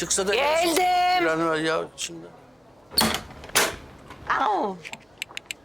çıksa da... Geldim. Bir an evvel ya şimdi. Au.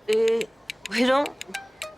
Ee, buyurun.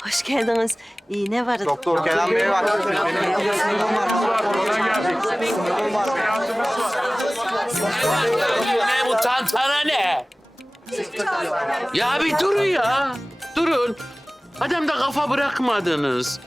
Hoş geldiniz. İyi ne var? Doktor Kenan Bey var. Ne bu tantana ne? Ya bir durun ya. Durun. Adamda kafa bırakmadınız.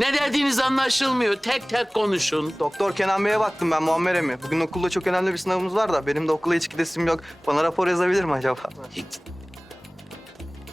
Ne dediğiniz anlaşılmıyor. Tek tek konuşun. Doktor Kenan Bey'e baktım ben Muammer Emi. Bugün okulda çok önemli bir sınavımız var da benim de okula hiç gidesim yok. Bana rapor yazabilir mi acaba?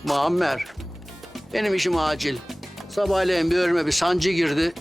Muammer, benim işim acil. Sabahleyin bir örüme bir sancı girdi.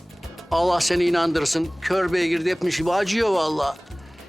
Allah seni inandırsın. Kör bey girdi hepmiş gibi acıyor vallahi.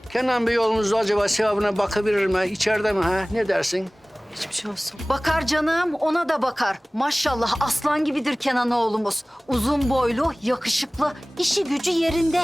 Kenan Bey yolunuzda acaba sevabına bakabilir mi? İçeride mi ha? Ne dersin? Geçmiş olsun. Bakar canım, ona da bakar. Maşallah aslan gibidir Kenan oğlumuz. Uzun boylu, yakışıklı, işi gücü yerinde.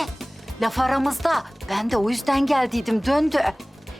Laf aramızda, ben de o yüzden geldiydim, döndü.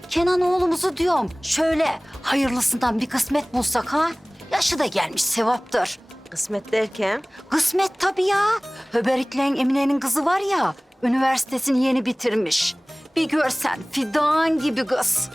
Kenan oğlumuzu diyorum, şöyle hayırlısından bir kısmet bulsak ha? Yaşı da gelmiş, sevaptır. Kısmet derken Kısmet tabii ya. Höberiklerin Emine'nin kızı var ya, üniversitesini yeni bitirmiş. Bir görsen fidan gibi kız.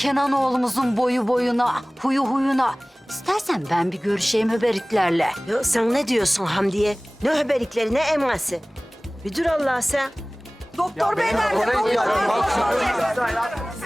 Kenan oğlumuzun boyu boyuna, huyu huyuna. İstersen ben bir görüşeyim Höberiklerle. ya sen ne diyorsun Hamdiye? Ne haberlikleri ne eması? Bir dur Allah sen. Doktor bey nerede?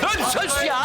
Sus sus ya.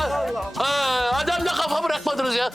Ha, adamda kafa bırakmadınız ya.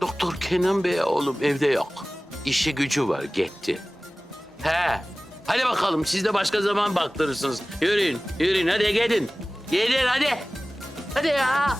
Doktor Kenan Bey oğlum evde yok. İşi gücü var gitti. He. Hadi bakalım siz de başka zaman baktırırsınız. Yürüyün, yürüyün hadi gidin. Gidin hadi. Hadi ya.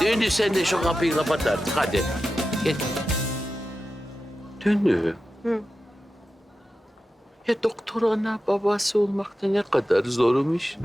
Döndü sen de şu kapıyı kapat artık hadi. Git. Döndü. Ya doktor ana babası olmak da ne kadar zormuş.